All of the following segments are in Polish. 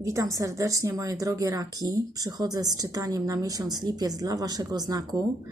Witam serdecznie moje drogie raki. Przychodzę z czytaniem na miesiąc lipiec dla waszego znaku.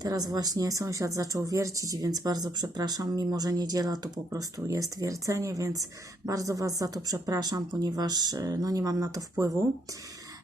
Teraz właśnie sąsiad zaczął wiercić, więc bardzo przepraszam, mimo że niedziela to po prostu jest wiercenie, więc bardzo was za to przepraszam, ponieważ e, no nie mam na to wpływu.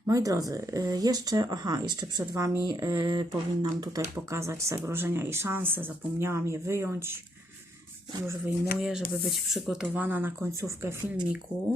Moi drodzy, y, jeszcze, aha, jeszcze przed Wami y, powinnam tutaj pokazać zagrożenia i szanse. Zapomniałam je wyjąć. Już wyjmuję, żeby być przygotowana na końcówkę filmiku.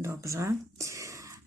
Dobrze.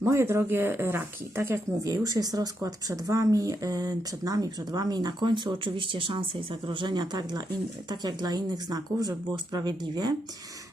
Moje drogie raki, tak jak mówię, już jest rozkład przed Wami, y, przed nami, przed Wami. Na końcu oczywiście szanse i zagrożenia, tak, dla in, tak jak dla innych znaków, żeby było sprawiedliwie.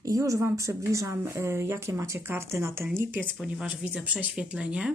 I już Wam przybliżam, y, jakie macie karty na ten lipiec, ponieważ widzę prześwietlenie.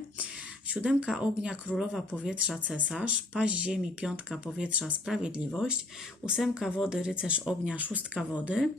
Siódemka ognia, królowa powietrza, cesarz, paść ziemi, piątka powietrza, sprawiedliwość, ósemka wody, rycerz ognia, szóstka wody,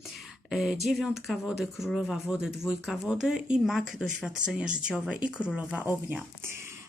dziewiątka wody, królowa wody, dwójka wody i mak, doświadczenie życiowe i królowa ognia.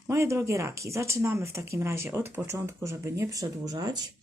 Moje drogie raki, zaczynamy w takim razie od początku, żeby nie przedłużać.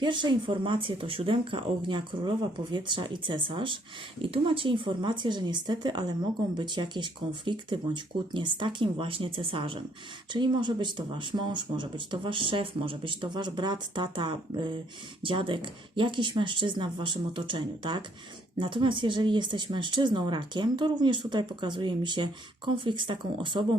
Pierwsze informacje to siódemka ognia, królowa powietrza i cesarz. I tu macie informację, że niestety, ale mogą być jakieś konflikty bądź kłótnie z takim właśnie cesarzem. Czyli może być to wasz mąż, może być to wasz szef, może być to wasz brat, tata, yy, dziadek, jakiś mężczyzna w waszym otoczeniu, tak? Natomiast jeżeli jesteś mężczyzną rakiem, to również tutaj pokazuje mi się konflikt z taką osobą,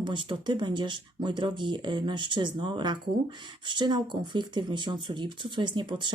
bądź to ty będziesz, mój drogi y, mężczyzno raku, wszczynał konflikty w miesiącu lipcu, co jest niepotrzebne.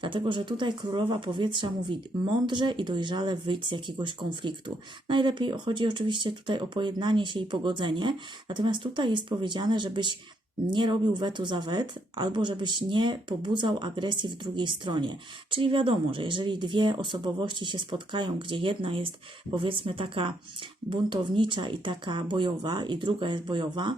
Dlatego, że tutaj królowa powietrza mówi mądrze i dojrzale wyjść z jakiegoś konfliktu. Najlepiej chodzi oczywiście tutaj o pojednanie się i pogodzenie, natomiast tutaj jest powiedziane, żebyś nie robił wetu za wet, albo żebyś nie pobudzał agresji w drugiej stronie. Czyli wiadomo, że jeżeli dwie osobowości się spotkają, gdzie jedna jest powiedzmy taka buntownicza i taka bojowa, i druga jest bojowa,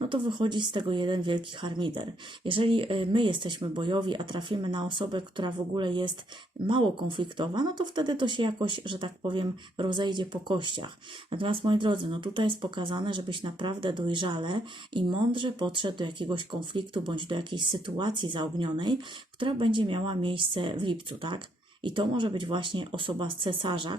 no to wychodzi z tego jeden wielki harmider. Jeżeli y, my jesteśmy bojowi, a trafimy na osobę, która w ogóle jest mało konfliktowa, no to wtedy to się jakoś, że tak powiem, rozejdzie po kościach. Natomiast moi drodzy, no tutaj jest pokazane, żebyś naprawdę dojrzale i mądrze podszedł do jakiegoś konfliktu bądź do jakiejś sytuacji zaognionej, która będzie miała miejsce w lipcu, tak? I to może być właśnie osoba z cesarza,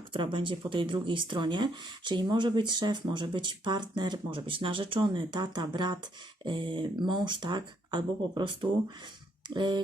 która będzie po tej drugiej stronie, czyli może być szef, może być partner, może być narzeczony, tata, brat, yy, mąż, tak? Albo po prostu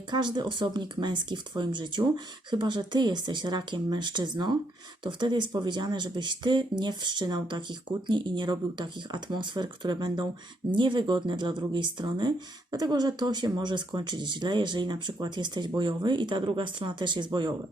każdy osobnik męski w Twoim życiu, chyba że Ty jesteś rakiem mężczyzną, to wtedy jest powiedziane, żebyś Ty nie wszczynał takich kłótni i nie robił takich atmosfer, które będą niewygodne dla drugiej strony, dlatego że to się może skończyć źle, jeżeli na przykład jesteś bojowy i ta druga strona też jest bojowy,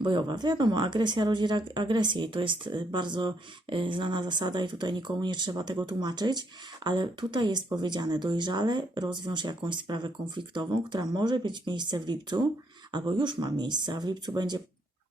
bojowa. Wiadomo, agresja rodzi agresję i to jest y, bardzo y, znana zasada i tutaj nikomu nie trzeba tego tłumaczyć, ale tutaj jest powiedziane dojrzale rozwiąż jakąś sprawę konfliktową, która może może mieć miejsce w lipcu, albo już ma miejsce, a w lipcu będzie.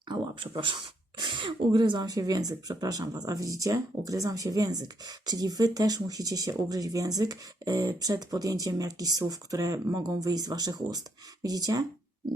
Ała, przepraszam. Ugryzłam się w język, przepraszam Was. A widzicie? Ugryzłam się w język. Czyli Wy też musicie się ugryźć w język yy, przed podjęciem jakichś słów, które mogą wyjść z Waszych ust. Widzicie?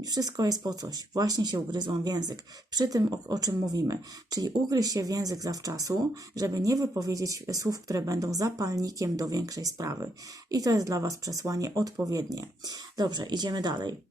Wszystko jest po coś. Właśnie się ugryzłam w język. Przy tym, o, o, czym mówimy. Czyli ugryź się w język zawczasu, żeby nie wypowiedzieć słów, które będą zapalnikiem do większej sprawy. I to jest dla Was przesłanie odpowiednie. Dobrze, idziemy dalej.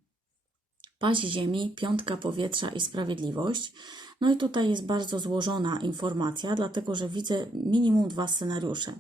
Paść ziemi, piątka powietrza i sprawiedliwość. No i tutaj jest bardzo złożona informacja, dlatego że widzę minimum dwa scenariusze.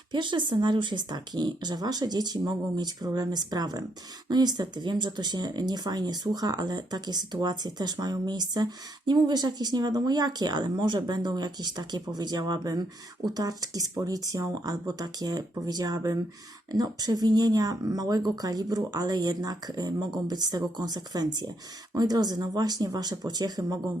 Pierwszy scenariusz jest taki, że wasze dzieci mogą mieć problemy z prawem. No niestety, wiem, że to się niefajnie słucha, ale takie sytuacje też mają miejsce. Nie mówisz jakieś nie wiadomo jakie, ale może będą jakieś takie, powiedziałabym, utarczki z policją albo takie, powiedziałabym, no, przewinienia małego kalibru, ale jednak y, mogą być z tego konsekwencje. Moi drodzy, no właśnie wasze pociechy mogą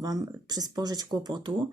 wam przysporzyć kłopotu,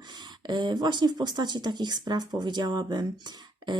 y, właśnie w postaci takich spraw, powiedziałabym,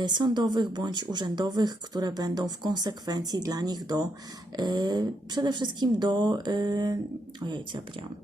y, sądowych bądź urzędowych, które będą w konsekwencji dla nich do, przede wszystkim do, ojej, co ja powiedziałam,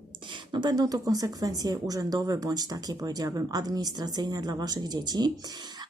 no będą to konsekwencje urzędowe bądź takie, powiedziałabym, administracyjne dla Waszych dzieci,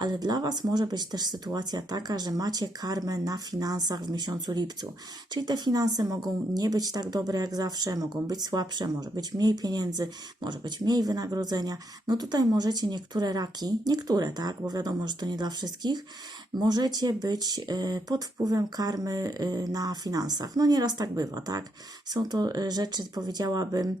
ale dla Was może być też sytuacja taka, że macie karmę na finansach w miesiącu lipcu. Czyli te finanse mogą nie być tak dobre jak zawsze, mogą być słabsze, może być mniej pieniędzy, może być mniej wynagrodzenia. No tutaj możecie niektóre raki, niektóre, tak, bo wiadomo, że to nie dla wszystkich, możecie być y, pod wpływem karmy y, na finansach. No nieraz tak bywa, tak. Są to y, rzeczy, powiedziałabym,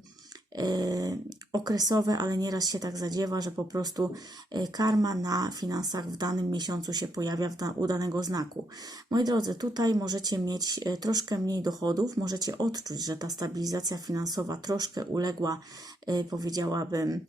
okresowe, ale nieraz się tak zadziewa, że po prostu y, karma na finansach w danym miesiącu się pojawia w da, u danego znaku. Moi drodzy, tutaj możecie mieć y, troszkę mniej dochodów, możecie odczuć, że ta stabilizacja finansowa troszkę uległa, y, powiedziałabym,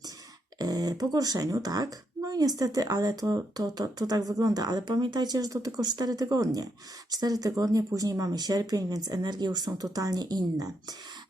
pogorszeniu, tak? No i niestety, ale to, to, to, to tak wygląda. Ale pamiętajcie, że to tylko 4 tygodnie. 4 tygodnie, później mamy sierpień, więc energie już są totalnie inne.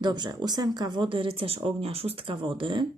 Dobrze, ósemka wody, rycerz ognia, szóstka wody.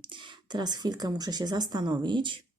Teraz chwilkę muszę się zastanowić.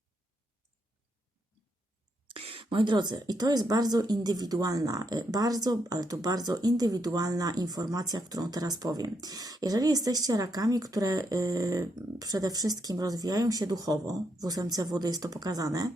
Moi drodzy, i to jest bardzo indywidualna, y, bardzo, ale to bardzo indywidualna informacja, którą teraz powiem. Jeżeli jesteście rakami, które y, przede wszystkim rozwijają się duchowo, w ósemce wody jest to pokazane,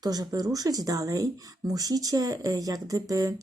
to żeby ruszyć dalej, musicie y, jak gdyby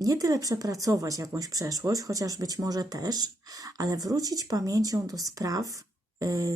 nie tyle przepracować jakąś przeszłość, chociaż być może też, ale wrócić pamięcią do spraw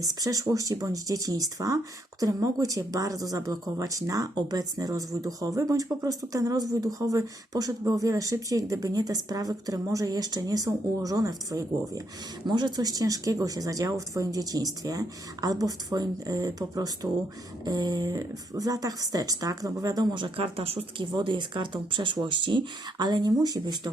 z przeszłości bądź dzieciństwa, które mogły Cię bardzo zablokować na obecny rozwój duchowy, bądź po prostu ten rozwój duchowy poszedłby o wiele szybciej, gdyby nie te sprawy, które może jeszcze nie są ułożone w Twojej głowie. Może coś ciężkiego się zadziało w Twoim dzieciństwie, albo w Twoim y, po prostu y, w latach wstecz, tak? No bo wiadomo, że karta szóstki wody jest kartą przeszłości, ale nie musi być to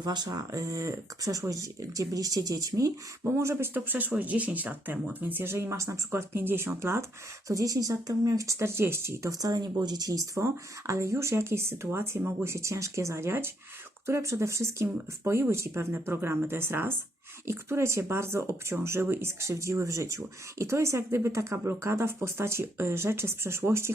Wasza y, przeszłość, gdzie byliście dziećmi, bo może być to przeszłość 10 lat temu. Więc jeżeli masz na przykład 50 lat, to 10 lat temu miałeś 40 to wcale nie było dzieciństwo, ale już jakieś sytuacje mogły się ciężkie zadziać, które przede wszystkim wpoiły Ci pewne programy, to jest raz, i które Cię bardzo obciążyły i skrzywdziły w życiu. I to jest jak gdyby taka blokada w postaci y, rzeczy z przeszłości,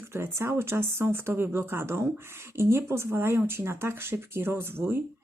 które cały czas są w Tobie blokadą i nie pozwalają Ci na tak szybki rozwój, E,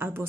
albo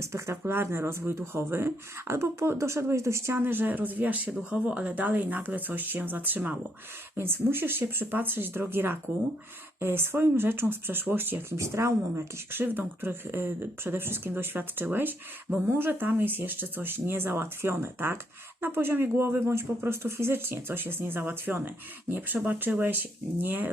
spektakularny rozwój duchowy, albo doszedłeś do ściany, że rozwijasz się duchowo, ale dalej nagle coś się zatrzymało. Więc musisz się przypatrzeć, drogi raku, e, swoim rzeczom z przeszłości, jakimś traumom, jakimś krzywdą, których e, przede wszystkim doświadczyłeś, bo może tam jest jeszcze coś niezałatwione, tak? Na poziomie głowy bądź po prostu fizycznie coś jest niezałatwione. Nie przebaczyłeś, nie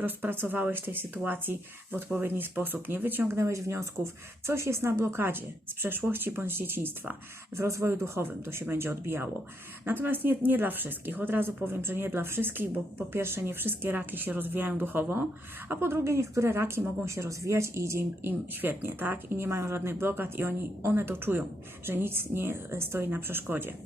rozpracowałeś tej sytuacji w odpowiedni sposób, nie wyciągnąłeś wniosków, coś jest na blokadzie z przeszłości bądź dzieciństwa. W rozwoju duchowym to się będzie odbijało. Natomiast nie, nie dla wszystkich. Od razu powiem, że nie dla wszystkich, bo po pierwsze nie wszystkie raki się rozwijają duchowo, a po drugie niektóre raki mogą się rozwijać i idzie im, im świetnie, tak? I nie mają żadnych blokad i oni, one to czują, że nic nie stoi na przeszkodzie.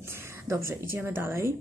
Dobrze, idziemy dalej.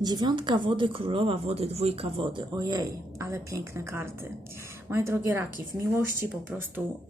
Dziewiątka wody, królowa wody, dwójka wody. Ojej, ale piękne karty. Moje drogie raki, w miłości po prostu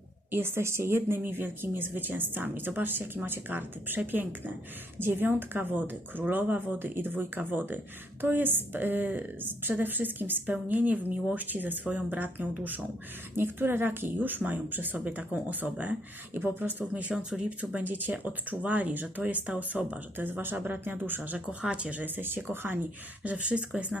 jesteście jednymi wielkimi zwycięzcami. Zobaczcie, jakie macie karty. Przepiękne. Dziewiątka wody, królowa wody i dwójka wody. To jest yy, przede wszystkim spełnienie w miłości ze swoją bratnią duszą. Niektóre raki już mają przy sobie taką osobę i po prostu w miesiącu lipcu będziecie odczuwali, że to jest ta osoba, że to jest wasza bratnia dusza, że kochacie, że jesteście kochani, że wszystko jest na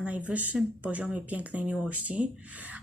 najwyższym poziomie pięknej miłości,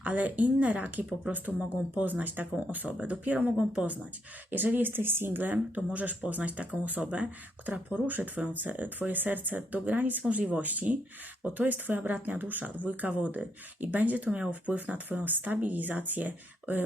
ale inne raki po prostu mogą poznać taką osobę. Dopiero mogą poznać. Jeżeli jesteś singlem, to możesz poznać taką osobę, która poruszy twoją, Twoje serce do granic możliwości, bo to jest Twoja bratnia dusza, dwójka wody i będzie to miało wpływ na Twoją stabilizację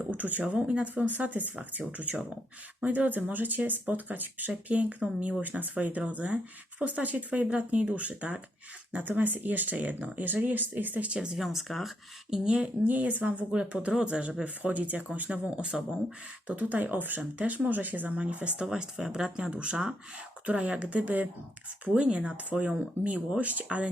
uczuciową i na Twoją satysfakcję uczuciową. Moi drodzy, możecie spotkać przepiękną miłość na swojej drodze w postaci Twojej bratniej duszy, tak? Natomiast jeszcze jedno, jeżeli jest, jesteście w związkach i nie, nie jest Wam w ogóle po drodze, żeby wchodzić z jakąś nową osobą, to tutaj owszem, też może się zamanifestować Twoja bratnia dusza, która jak gdyby wpłynie na Twoją miłość, ale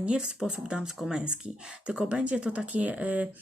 nie w sposób damsko-męski, tylko będzie to takie. Y,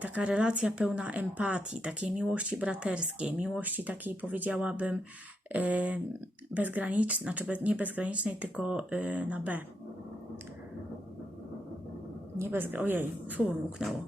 taka relacja pełna empatii, takiej miłości braterskiej, miłości takiej powiedziałabym y, bezgranicznej, znaczy nie bezgranicznej, tylko y, na B. Nie bez... Ojej, słowo mi uknęło.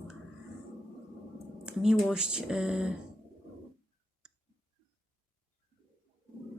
Miłość...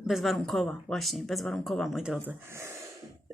Bezwarunkowa, właśnie, bezwarunkowa, moi drodzy.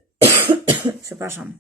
Przepraszam.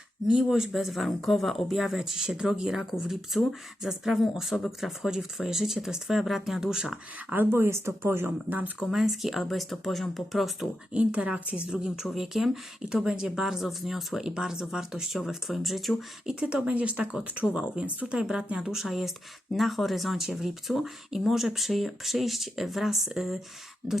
Miłość bezwarunkowa objawia Ci się, drogi raku, w lipcu za sprawą osoby, która wchodzi w Twoje życie. To jest Twoja bratnia dusza. Albo jest to poziom damsko-męski, albo jest to poziom po prostu interakcji z drugim człowiekiem i to będzie bardzo wzniosłe i bardzo wartościowe w Twoim życiu i Ty to będziesz tak odczuwał. Więc tutaj bratnia dusza jest na horyzoncie w lipcu i może przy, przyjść wraz y, do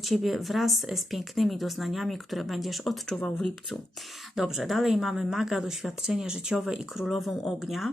Ciebie wraz z pięknymi doznaniami, które będziesz odczuwał w lipcu. Dobrze, dalej mamy maga, doświadczenie życiowe i królową ognia.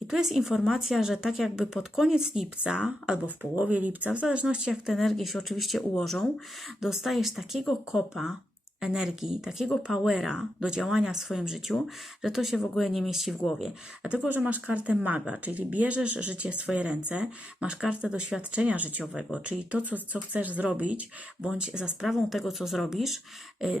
I tu jest informacja, że tak jakby pod koniec lipca albo w połowie lipca, w zależności jak te energie się oczywiście ułożą, dostajesz takiego kopa energii, takiego powera do działania w swoim życiu, że to się w ogóle nie mieści w głowie. Dlatego, że masz kartę maga, czyli bierzesz życie w swoje ręce, masz kartę doświadczenia życiowego, czyli to, co, co chcesz zrobić, bądź za sprawą tego, co zrobisz, yy,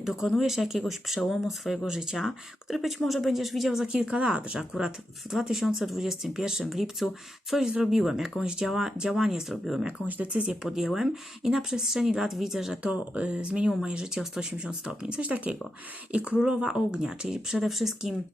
dokonujesz jakiegoś przełomu swojego życia, który być może będziesz widział za kilka lat, że akurat w 2021 w lipcu coś zrobiłem, jakąś działa, działanie zrobiłem, jakąś decyzję podjęłem i na przestrzeni lat widzę, że to yy, zmieniło moje życie o 180 stopni, coś takiego. I królowa ognia, czyli przede wszystkim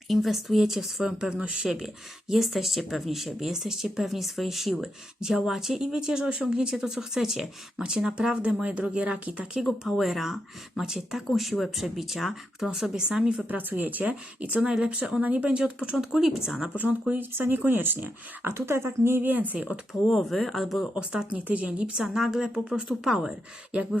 Inwestujecie w swoją pewność siebie, jesteście pewni siebie, jesteście pewni swojej siły, działacie i wiecie, że osiągniecie to, co chcecie. Macie naprawdę, moje drogie raki, takiego powera, macie taką siłę przebicia, którą sobie sami wypracujecie i co najlepsze, ona nie będzie od początku lipca, na początku lipca niekoniecznie, a tutaj tak mniej więcej od połowy albo ostatni tydzień lipca nagle po prostu power, jakby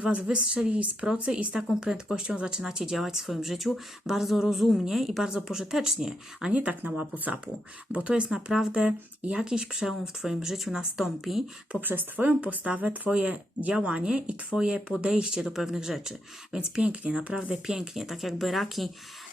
was wystrzelili z procy i z taką prędkością zaczynacie działać w swoim życiu bardzo rozumnie i bardzo pożytecznie a nie tak na łapu capu, bo to jest naprawdę jakiś przełom w Twoim życiu nastąpi poprzez Twoją postawę, Twoje działanie i Twoje podejście do pewnych rzeczy. Więc pięknie, naprawdę pięknie, tak jakby raki,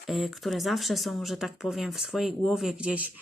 y, które zawsze są, że tak powiem, w swojej głowie gdzieś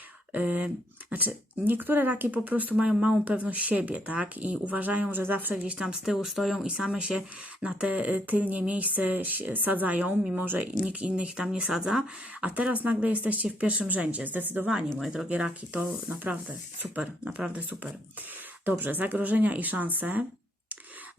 znaczy, niektóre raki po prostu mają małą pewność siebie, tak? I uważają, że zawsze gdzieś tam z tyłu stoją i same się na te y, tylnie miejsce sadzają, mimo że nikt innych tam nie sadza. A teraz nagle jesteście w pierwszym rzędzie. Zdecydowanie, moje drogie raki, to naprawdę super, naprawdę super. Dobrze, zagrożenia i szanse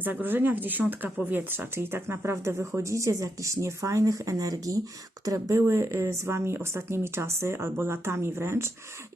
zagrożeniach dziesiątka powietrza, czyli tak naprawdę wychodzicie z jakichś niefajnych energii, które były y, z Wami ostatnimi czasy albo latami wręcz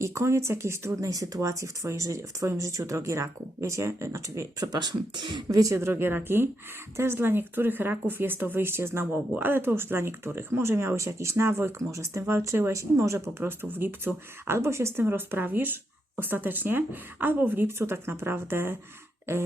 i koniec jakiejś trudnej sytuacji w, twojej, w Twoim życiu, drogi raku. Wiecie? Y, znaczy, wie, przepraszam, wiecie, drogie raki? Też dla niektórych raków jest to wyjście z nałogu, ale to już dla niektórych. Może miałeś jakiś nawojk, może z tym walczyłeś i może po prostu w lipcu albo się z tym rozprawisz ostatecznie, albo w lipcu tak naprawdę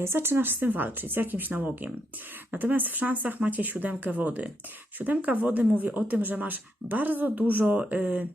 zaczynasz z tym walczyć, z jakimś nałogiem. Natomiast w szansach macie siódemkę wody. Siódemka wody mówi o tym, że masz bardzo dużo, e,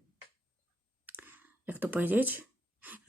jak to powiedzieć?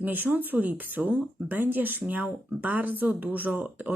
W miesiącu lipcu będziesz miał bardzo dużo e,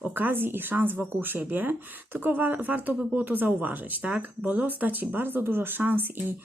okazji i szans wokół siebie, tylko wa warto by było to zauważyć, tak? Bo los da ci bardzo dużo szans i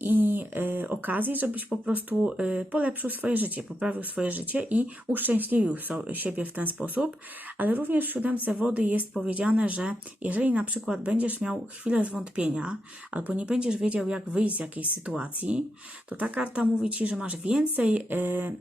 i e, okazji, żebyś po prostu e, polepszył swoje życie, poprawił swoje życie i uszczęśliwił siebie w ten sposób. Ale również w siódemce wody jest powiedziane, że jeżeli na przykład będziesz miał chwilę zwątpienia albo nie będziesz wiedział, jak wyjść z jakiejś sytuacji, to ta karta mówi ci, że masz więcej, e,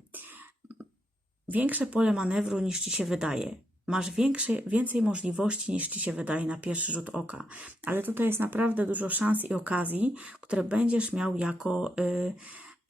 większe pole manewru niż ci się wydaje masz większy, więcej możliwości niż ci się wydaje na pierwszy rzut oka. Ale tutaj jest naprawdę dużo szans i okazji, które będziesz miał jako.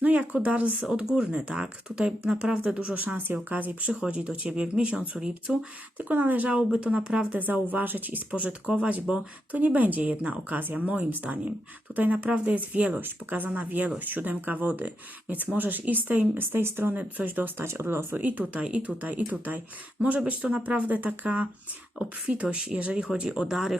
No jako dar odgórny, tak? Tutaj naprawdę dużo szans i okazji przychodzi do Ciebie w miesiącu lipcu, tylko należałoby to naprawdę zauważyć i spożytkować, bo to nie będzie jedna okazja, moim zdaniem. Tutaj naprawdę jest wielość, pokazana wielość, siódemka wody, więc możesz i z tej, z tej strony coś dostać od losu, i tutaj, i tutaj, i tutaj. Może być to naprawdę taka obfitość, jeżeli chodzi o dary,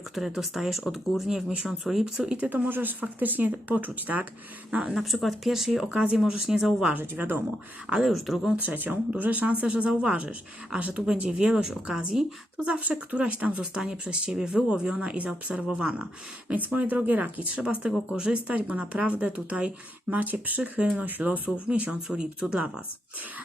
które dostajesz odgórnie w miesiącu lipcu i Ty to możesz faktycznie poczuć, tak? Na, na przykład pierwszej okazji możesz nie zauważyć, wiadomo, ale już drugą, trzecią, duże szanse, że zauważysz, a że tu będzie wielość okazji, to zawsze któraś tam zostanie przez Ciebie wyłowiona i zaobserwowana. Więc moje drogie raki, trzeba z tego korzystać, bo naprawdę tutaj macie przychylność losu w miesiącu lipcu dla Was.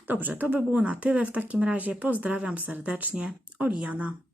Dobrze, to by było na tyle w takim razie. Pozdrawiam serdecznie. Oliana.